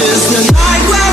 is the night